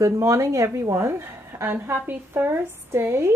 Good morning, everyone, and happy Thursday.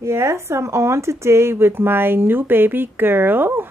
Yes, I'm on today with my new baby girl.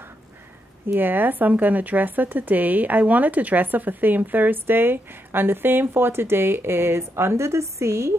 Yes, I'm going to dress her today. I wanted to dress her for Theme Thursday, and the theme for today is Under the Sea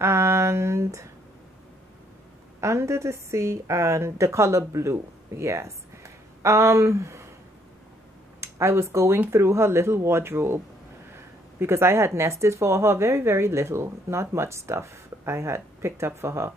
and Under the Sea and the color blue. Yes. Um I was going through her little wardrobe because I had nested for her very, very little, not much stuff I had picked up for her.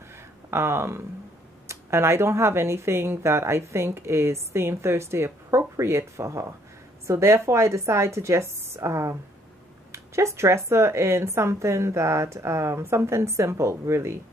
Um, and I don't have anything that I think is Theme Thursday appropriate for her. So therefore I decided to just um, just dress her in something that, um, something simple really.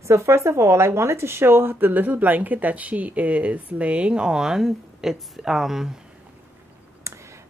So first of all, I wanted to show the little blanket that she is laying on. It's, um,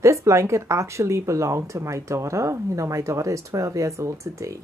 this blanket actually belonged to my daughter. You know, my daughter is 12 years old today.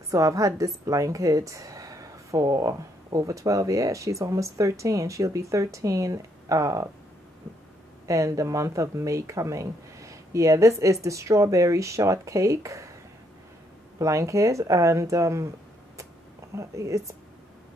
So I've had this blanket for over 12 years. She's almost 13. She'll be 13 uh, in the month of May coming. Yeah, this is the strawberry shortcake blanket. And um, it's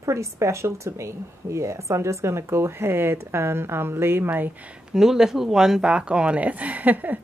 pretty special to me. Yeah, so I'm just to go ahead and um, lay my new little one back on it.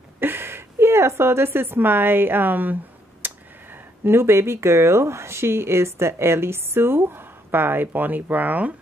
yeah, so this is my um, new baby girl. She is the Ellie Sue by Bonnie Brown.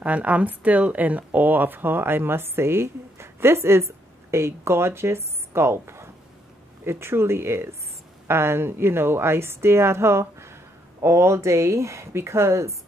And I'm still in awe of her, I must say. This is a gorgeous sculpt. It truly is. And, you know, I stare at her all day because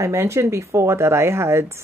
I mentioned before that I had,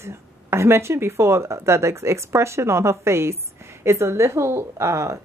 I mentioned before that the expression on her face is a little uh,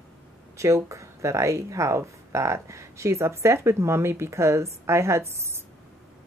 joke that I have that she's upset with mommy because I had,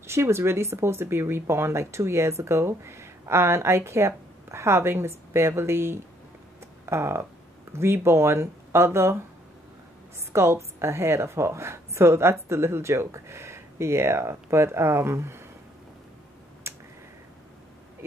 she was really supposed to be reborn like two years ago and I kept having Miss Beverly uh, reborn other sculpts ahead of her. So that's the little joke. Yeah, but um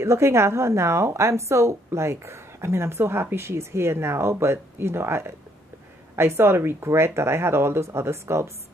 looking at her now, I'm so like, I mean, I'm so happy she's here now, but you know, I, I sort of regret that I had all those other sculpts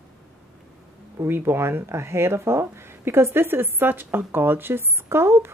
reborn ahead of her because this is such a gorgeous sculpt.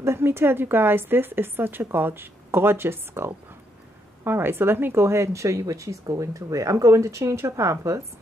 Let me tell you guys, this is such a gorge, gorgeous sculpt. All right, so let me go ahead and show you what she's going to wear. I'm going to change her pampers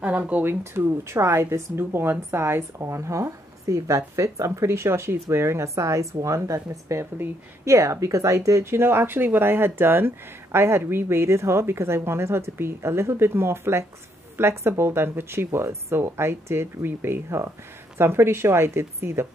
and I'm going to try this newborn size on her see if that fits. I'm pretty sure she's wearing a size 1 that Miss Beverly... Yeah, because I did... You know, actually what I had done, I had re-weighted her because I wanted her to be a little bit more flex flexible than what she was. So I did re-weigh her. So I'm pretty sure I did see the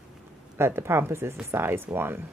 that the Pampers is a size 1.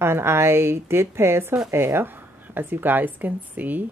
And I did pierce her hair, as you guys can see.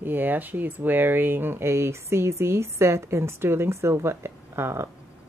Yeah, she's wearing a CZ set in sterling silver uh,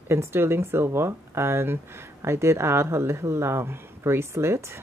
in sterling silver and I did add her little um, bracelet.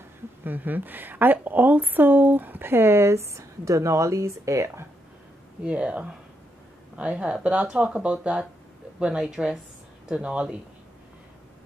Mm -hmm. I also pairs Denali's hair. Yeah. I have but I'll talk about that when I dress Denali.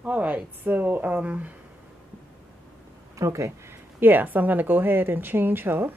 All right so um okay. Yeah so I'm gonna go ahead and change her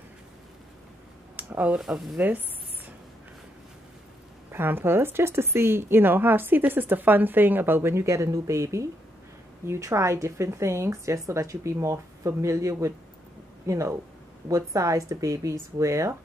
out of this Just to see, you know, how, see, this is the fun thing about when you get a new baby. You try different things just so that you be more familiar with, you know, what size the babies wear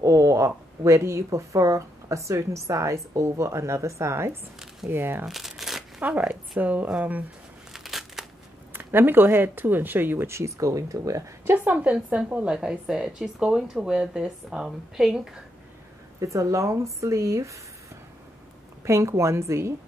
or whether you prefer a certain size over another size. Yeah. All right. So, um, let me go ahead too and show you what she's going to wear. Just something simple, like I said. She's going to wear this um, pink. It's a long sleeve pink onesie.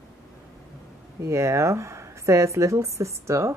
Yeah, says little sister.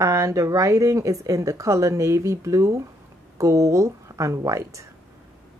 And the writing is in the color navy blue, gold, and white.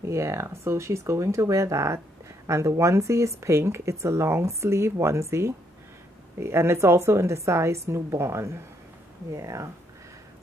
Yeah, so she's going to wear that. And the onesie is pink. It's a long sleeve onesie. And it's also in the size newborn. Yeah.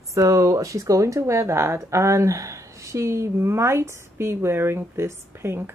So she's going to wear that. And she might be wearing this pink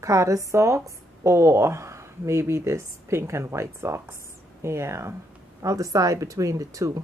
Carter socks or maybe this pink and white socks. Yeah. I'll decide between the two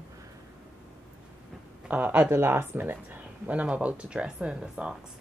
uh, at the last minute when I'm about to dress her in the socks.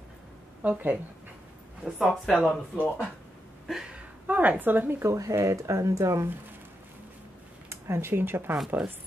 Okay, the socks fell on the floor. All right, so let me go ahead and um, and change her pampers.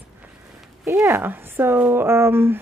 Yeah, so um,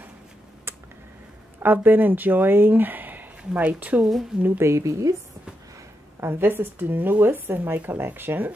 I've been enjoying my two new babies, and this is the newest in my collection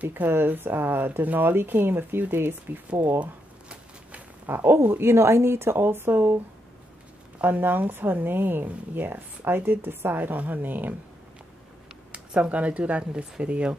because uh, Denali came a few days before. Uh, oh, you know, I need to also announce her name. Yes, I did decide on her name. So I'm going to do that in this video.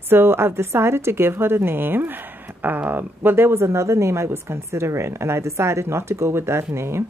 So I've decided to give her the name. Um, well, there was another name I was considering, and I decided not to go with that name.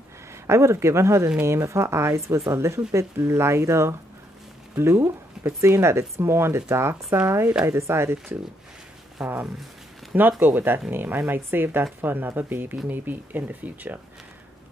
I would have given her the name if her eyes was a little bit lighter blue, but seeing that it's more on the dark side, I decided to um, not go with that name. I might save that for another baby, maybe in the future.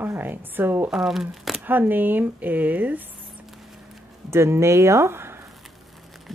All right, so um, her name is Danaya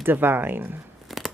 Divine.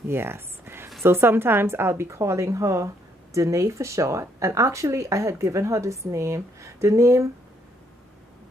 Yes. So sometimes I'll be calling her Danaya for short. And actually, I had given her this name. The name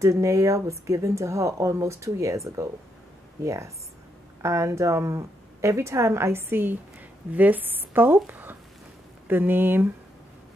Danaya was given to her almost two years ago. Yes. And um, every time I see this sculpt, the name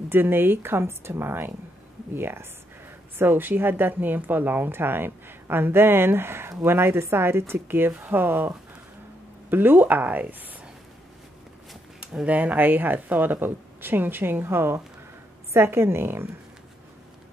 Danaya comes to mind. Yes. So she had that name for a long time. And then when I decided to give her blue eyes, then I had thought about changing her second name.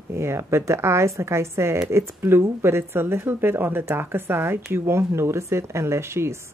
Yeah, but the eyes, like I said, it's blue, but it's a little bit on the darker side. You won't notice it unless she's,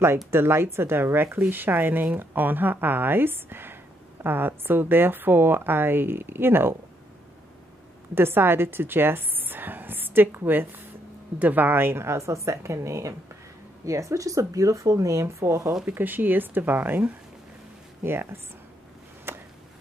like, the lights are directly shining on her eyes. Uh, so therefore, I, you know, decided to just stick with Divine as her second name. Yes, which is a beautiful name for her because she is divine. Yes.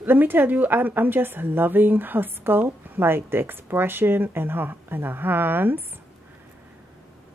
Let me tell you, I'm I'm just loving her sculpt, like the expression and her in her hands.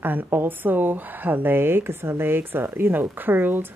And also her legs, her legs are, you know, curled.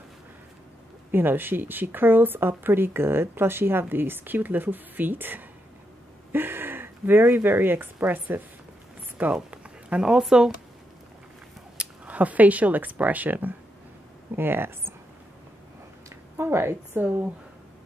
You know, she, she curls up pretty good. Plus she have these cute little feet. very, very expressive sculpt. And also her facial expression. Yes. All right, so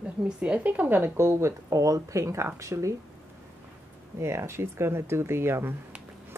let me see. I think I'm to go with all pink actually. Yeah, she's to do the, um,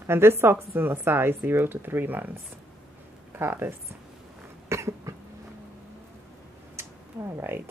and this socks is in the size 0 to 3 months. Carter's. all right.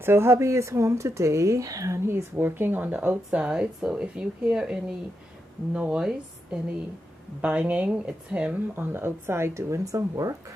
So hubby is home today and he's working on the outside. So if you hear any noise, any banging, it's him on the outside doing some work.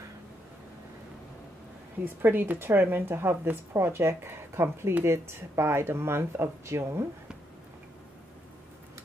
He's pretty determined to have this project completed by the month of June.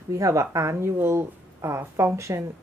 We have an annual uh, function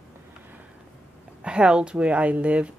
held where I live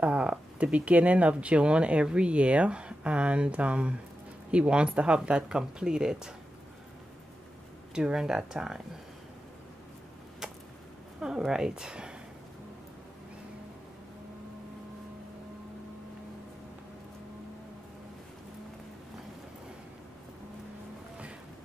uh, the beginning of June every year and um, he wants to have that completed during that time. All right.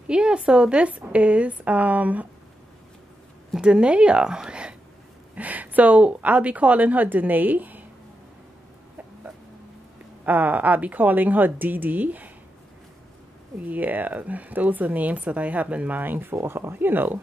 Yeah, so this is um, Danaya. So I'll be calling her Danaya uh, I'll be calling her Dee Dee. Yeah, those are names that I have in mind for her. You know,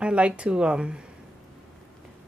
I like to um,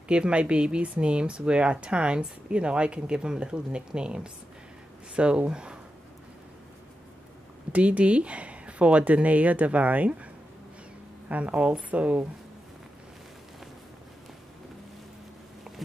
give my babies names where at times, you know, I can give them little nicknames. So, Dee for Danaya Divine, and also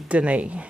Danaya.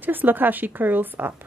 Just look how she curls up.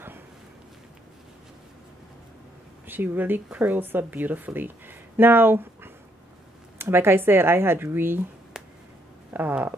She really curls up beautifully. Now, like I said, I had re uh,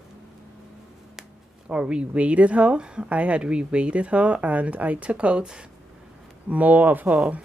or re-weighted her. I had re-weighted her and I took out more of her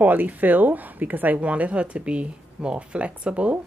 polyfill because I wanted her to be more flexible.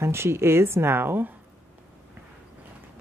And she is now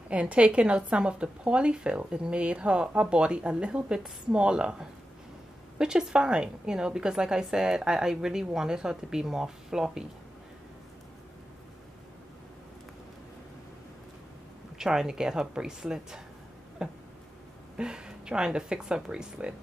and taking out some of the polyfill, it made her, her body a little bit smaller. which is fine, you know, because like I said, I, I really wanted her to be more floppy. I'm trying to get her bracelet. trying to fix her bracelet.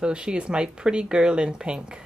So she is my pretty girl in pink.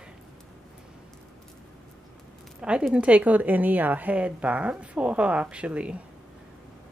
I didn't take out any uh, headband for her actually.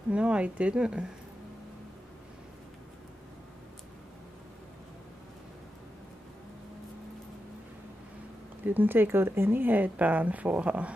No, I didn't. Didn't take out any headband for her.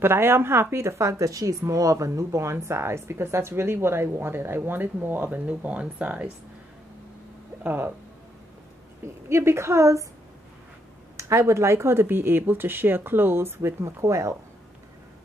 But I am happy the fact that she's more of a newborn size because that's really what I wanted. I wanted more of a newborn size. Uh, yeah, because I would like her to be able to share clothes with McQuell.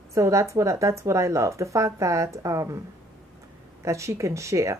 So that's what I, that's what I love. The fact that um, that she can share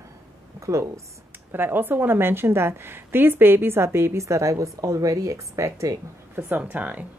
clothes. But I also want to mention that these babies are babies that I was already expecting for some time.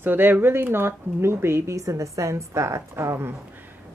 So they're really not new babies in the sense that um,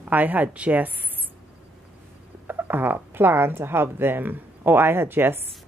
I had just uh, planned to have them, or I had just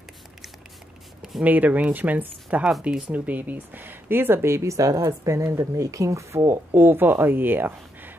made arrangements to have these new babies. These are babies that has been in the making for over a year.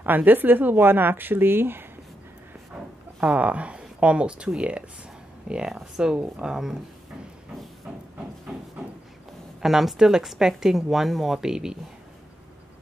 And this little one actually, uh, almost two years. Yeah, so, um, and I'm still expecting one more baby.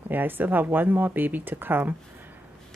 Yeah, I still have one more baby to come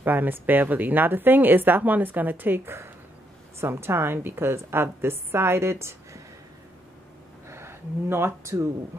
by Miss Beverly. Now, the thing is that one is going to take some time because I've decided not to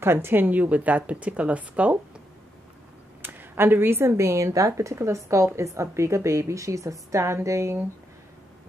continue with that particular sculpt. And the reason being that particular sculpt is a bigger baby. She's a standing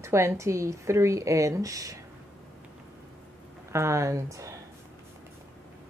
23 inch. And,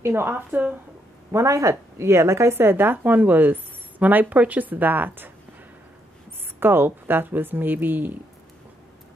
you know, after when I had, yeah, like I said, that one was, when I purchased that sculpt, that was maybe,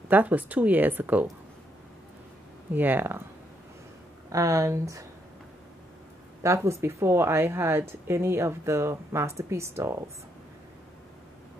that was two years ago. Yeah. And that was before I had any of the Masterpiece dolls.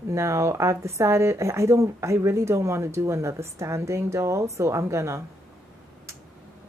Now I've decided I don't I really don't want to do another standing doll so I'm gonna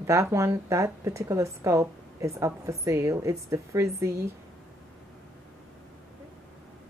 that one that particular sculpt is up for sale. It's the Frizzy.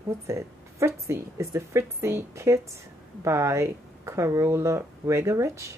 What's it? Fritzy. It's the Fritzy kit by Karola Wegerich.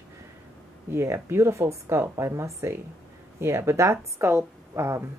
Yeah, beautiful sculpt, I must say. Yeah, but that sculpt, um,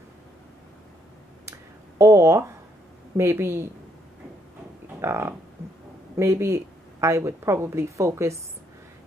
or maybe, uh, maybe I would probably focus,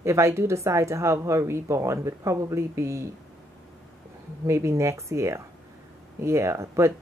if I do decide to have her reborn, would probably be maybe next year. Yeah, but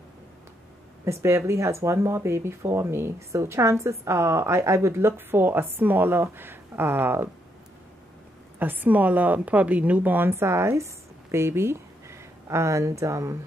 Miss Beverly has one more baby for me. So chances are I, I would look for a smaller, uh, a smaller, probably newborn size baby. And um,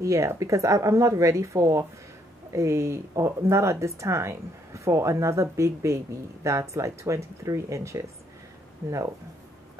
yeah, because I, I'm not ready for a, or not at this time, for another big baby that's like 23 inches. No.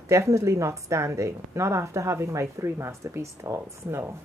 Definitely not standing. Not after having my three masterpiece dolls. No.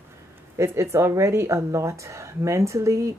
It, it's already a lot mentally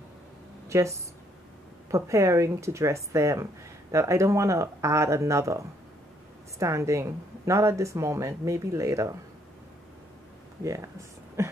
just preparing to dress them that I don't want to add another standing. Not at this moment. Maybe later. Yes.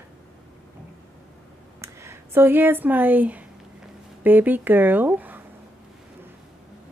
so here's my baby girl.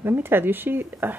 Let me tell you, she, uh,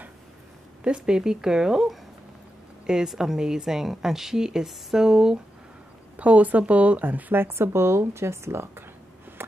this baby girl is amazing. And she is so poseable and flexible. Just look.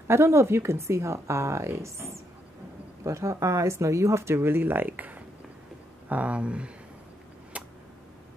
I don't know if you can see her eyes but her eyes no you have to really like um,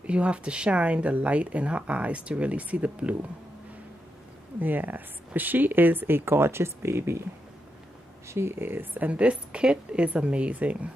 you have to shine the light in her eyes to really see the blue. Yes but she is a gorgeous baby. She is. And this kit is amazing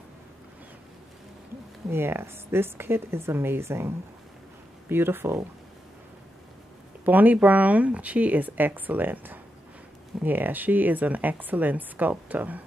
Yes, this kit is amazing. Beautiful. Bonnie Brown, she is excellent. Yeah, she is an excellent sculptor.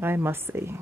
I must say.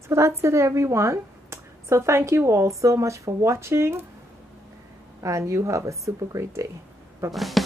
So that's it, everyone. So thank you all so much for watching. And you have a super great day. Bye-bye.